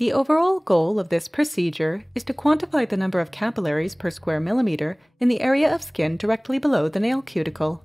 The overall goal of this procedure is to quantify the number of capillaries per square millimeter in the area of skin directly below the nail cuticle.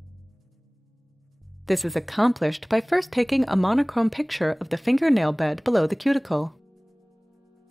This is accomplished by first taking a monochrome picture of the fingernail bed below the cuticle.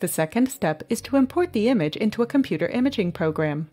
The second step is to import the image into a computer imaging program.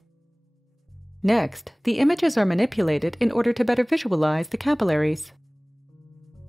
Next, the images are manipulated in order to better visualize the capillaries.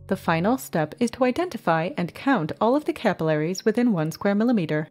The final step is to identify and count all of the capillaries within 1 square millimeter.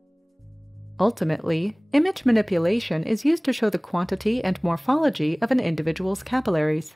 Ultimately, image manipulation is used to show the quantity and morphology of an individual's capillaries.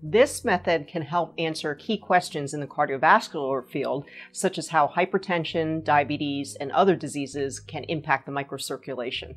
This method can help answer key questions in the cardiovascular field, such as how hypertension, diabetes, and other diseases can impact the microcirculation.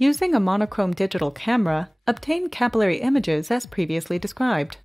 Using a monochrome digital camera, obtain capillary images as previously described.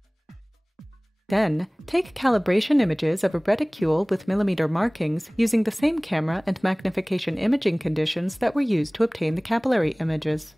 Then, take calibration images of a reticule with millimeter markings using the same camera and magnification imaging conditions that were used to obtain the capillary images.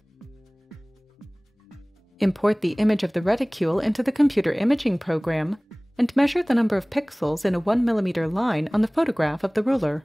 Import the image of the reticule into the computer imaging program and measure the number of pixels in a 1mm line on the photograph of the ruler.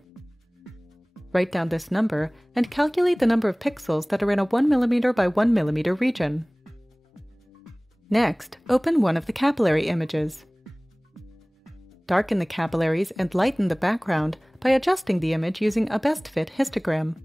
Write down this number and calculate the number of pixels that are in a 1mm by 1mm region. Next, open one of the capillary images darken the capillaries and lighten the background by adjusting the image using a best fit histogram.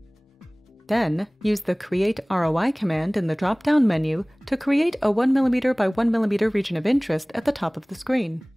Then, use the Create ROI command in the drop-down menu to create a 1mm by 1mm region of interest at the top of the screen.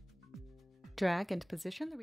Drag and position the